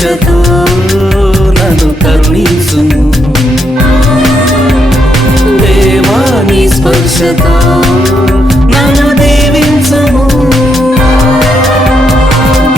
స్పర్శతో నన్ను కరుణించుము. దేవాని స్పర్శతో నన్ను దీవించుము.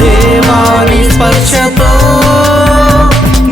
దేవాని స్పర్శతో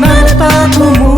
నన్ను తాకుము.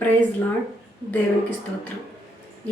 ప్రైజ్ లాడ్ దేవునికి స్తోత్రం.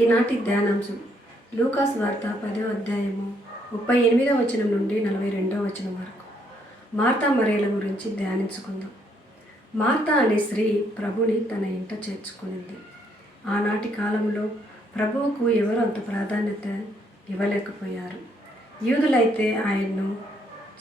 ఈనాటి ధ్యానాంశం లూకాస్ వార్త పదో అధ్యాయము ముప్పై ఎనిమిదో వచనం నుండి నలభై రెండో వచనం వరకు. మార్తా మరియల గురించి ధ్యానించుకుందాం. మార్తా అనే స్త్రీ ప్రభుని తన ఇంట చేర్చుకునింది. ఆనాటి కాలంలో ప్రభువుకు ఎవరు అంత ప్రాధాన్యత ఇవ్వలేకపోయారు. యూదులైతే ఆయన్ను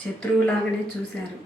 శత్రువులాగానే చూశారు.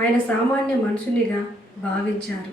ఆయన సామాన్య మనుషునిగా భావించారు.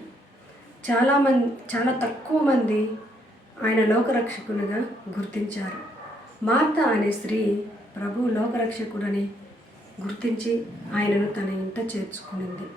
చాలా మంది చాలా తక్కువ మంది ఆయన లోకరక్షకునిగా గుర్తించారు. మార్త అనే స్త్రీ ప్రభు లోకరక్షకుడని గుర్తించి ఆయనను తన ఇంట చేర్చుకునింది.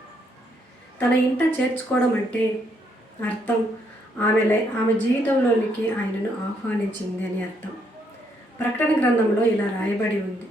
తన ఇంట చేర్చుకోవడం అంటే అర్థం ఆమె ఆమె జీవితంలోనికి ఆయనను ఆహ్వానించింది అని అర్థం. ప్రకటన గ్రంథంలో ఇలా రాయబడి ఉంది.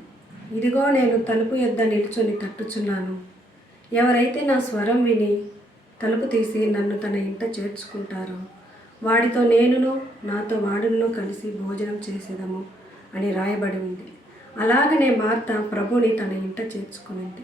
ఇదిగో నేను తలుపు యొద్ద నిల్చొని తట్టుచున్నాను. ఎవరైతే నా స్వరం విని తలుపు తీసి నన్ను తన ఇంట చేర్చుకుంటారో వాడితో నేనును నాతో వాడును కలిసి భోజనం చేసేదము అని రాయబడి ఉంది. అలాగనే మార్త ప్రభుని తన ఇంట చేర్చుకునింది.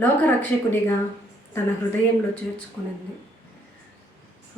లోకరక్షకునిగా తన హృదయంలో చేర్చుకునింది.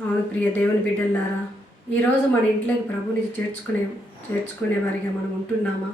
అవును ప్రియ దేవుని బిడ్డలారా ఈరోజు మన ఇంట్లోకి ప్రభుని చేర్చుకునే చేర్చుకునే వారిగా మనం ఉంటున్నామా?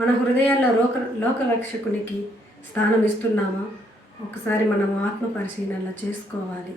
మన హృదయాల్లో లోక లోకరక్షకునికి స్థానం ఇస్తున్నామా? ఒకసారి మనం ఆత్మ పరిశీలన చేసుకోవాలి.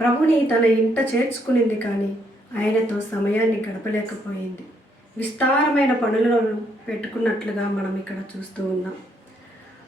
ప్రభుని తన ఇంట చేర్చుకునింది కానీ ఆయనతో సమయాన్ని గడపలేకపోయింది. విస్తారమైన పనులను పెట్టుకున్నట్లుగా మనం ఇక్కడ చూస్తూ ఉన్నాం.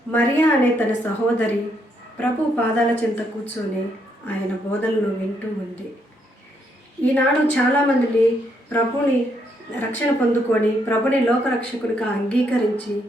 మరియా అనే తన సహోదరి ప్రభు పాదాల చెంత కూర్చొని ఆయన బోధనలు వింటూ ఉంది. ఈనాడు చాలామందిని ప్రభుని రక్షణ పొందుకొని ప్రభుని లోకరక్షకునిగా అంగీకరించి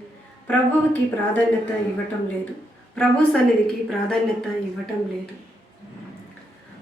ప్రభువుకి ప్రాధాన్యత ఇవ్వటం లేదు. ప్రభు సన్నిధికి ప్రాధాన్యత ఇవ్వటం లేదు.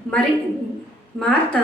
మరి మార్త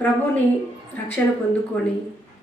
ప్రభుని రక్షణ పొందుకొని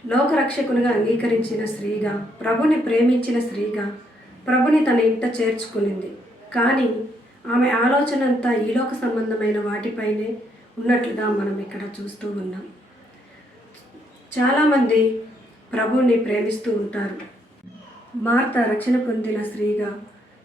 లోకరక్షకునిగా అంగీకరించిన స్త్రీగా ప్రభుని ప్రేమించిన స్త్రీగా ప్రభుని తన ఇంట చేర్చుకునింది. కానీ ఆమె ఆలోచన అంతా ఈలోక సంబంధమైన వాటిపైనే ఉన్నట్లుగా మనం ఇక్కడ చూస్తూ ఉన్నాం. చాలామంది ప్రభుని ప్రేమిస్తూ ఉంటారు. మార్త రక్షణ పొందిన స్త్రీగా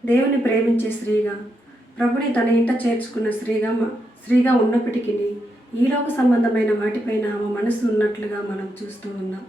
దేవుని ప్రేమించే స్త్రీగా ప్రభుని తన ఇంట చేర్చుకున్న స్త్రీగా స్త్రీగా ఉన్నప్పటికీ ఈలోక సంబంధమైన వాటిపైన ఆమె మనసు ఉన్నట్లుగా మనం చూస్తూ ఉన్నాం.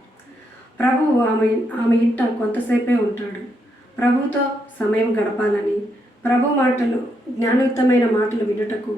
ప్రభువు ఆమె ఆమె ఇంట కొంతసేపే ఉంటాడు. ప్రభువుతో సమయం గడపాలని ప్రభు మాటలు జ్ఞానయుక్తమైన మాటలు వినుటకు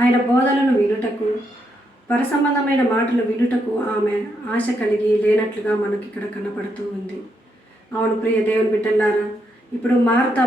ఆయన బోధలను వినుటకు పరసంబంధమైన మాటలు వినుటకు ఆమె ఆశ కలిగి లేనట్లుగా మనకి ఇక్కడ కనపడుతూ ఉంది. అవును ప్రియ దేవుని బిడ్డలారా ఇప్పుడు మార్త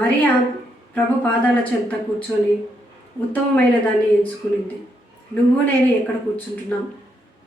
మరియా ప్రభు పాదాల చెంత కూర్చొని ఉత్తమమైన దాన్ని ఎంచుకునింది. నువ్వు నేను ఎక్కడ కూర్చుంటున్నాం?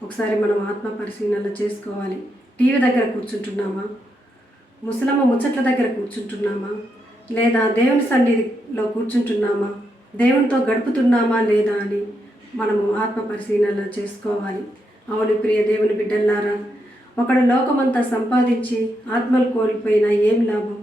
ఒకసారి మనం ఆత్మ పరిశీలన చేసుకోవాలి. టీవీ దగ్గర కూర్చుంటున్నామా? ముసలమ్మ ముచ్చట్ల దగ్గర కూర్చుంటున్నామా? లేదా దేవుని సన్నిధిలో కూర్చుంటున్నామా? దేవునితో గడుపుతున్నామా లేదా అని మనము ఆత్మ పరిశీలన చేసుకోవాలి. అవును ప్రియ దేవుని బిడ్డల్లారా ఒకడు లోకమంతా సంపాదించి ఆత్మలు కోల్పోయినా ఏం లాభం?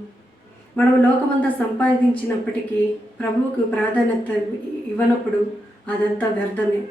మనం లోకమంతా సంపాదించినప్పటికీ ప్రభువుకు ప్రాధాన్యత ఇవ్వనప్పుడు అదంతా వ్యర్థమే.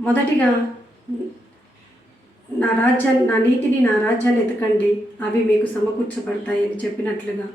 మొదటిగా నా రాజ్యాన్ని నా నీతిని నా రాజ్యాన్ని ఎతకండి. అవి మీకు సమకూర్చబడతాయి అని చెప్పినట్లుగా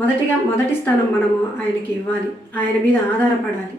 మొదటిగా మొదటి స్థానం మనము ఆయనకి ఇవ్వాలి. ఆయన మీద ఆధారపడాలి.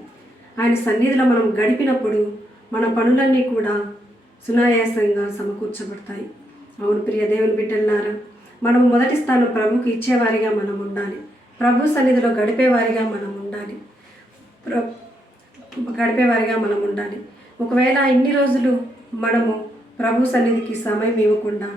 ఆయన సన్నిధిలో మనం గడిపినప్పుడు మన పనులన్నీ కూడా సునాయాసంగా సమకూర్చబడతాయి. అవును ప్రియ దేవుని బిడ్డలారా మనం మొదటి స్థానం ప్రభుకి ఇచ్చేవారిగా మనం ఉండాలి. ప్రభు సన్నిధిలో గడిపేవారిగా మనం ఉండాలి. ప్ర గడిపేవారిగా మనం ఉండాలి. ఒకవేళ ఇన్ని రోజులు మనము ప్రభు సన్నిధికి సమయం ఇవ్వకుండా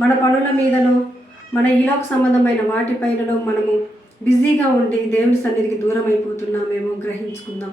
మన పనుల మీదనో మన ఈలోక సంబంధమైన వాటిపైనలో మనము బిజీగా ఉండి దేవుని సన్నిధికి దూరం అయిపోతున్నామేమో గ్రహించుకుందాం.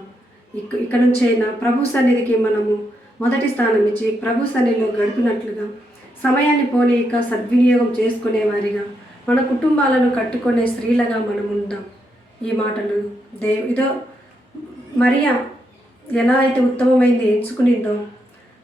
ఇక ఇక్కడ నుంచైనా ప్రభు సన్నిధికి మనము మొదటి స్థానం ఇచ్చి ప్రభు సన్నిధిలో గడిపినట్లుగా సమయాన్ని పోనీయక సద్వినియోగం చేసుకునేవారిగా మన కుటుంబాలను కట్టుకునే స్త్రీలుగా మనం ఉందాం. ఈ మాటలు దే ఇదో మరియా ఎలా అయితే ఉత్తమమైనది ఎంచుకునిందో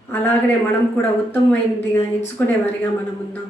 అలాగనే మనం కూడా ఉత్తమమైనదిగా ఎంచుకునేవారిగా మనం ఉందాం.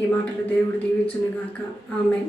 ఈ మాటలు దేవుడు దీవించునుగాక. ఆమె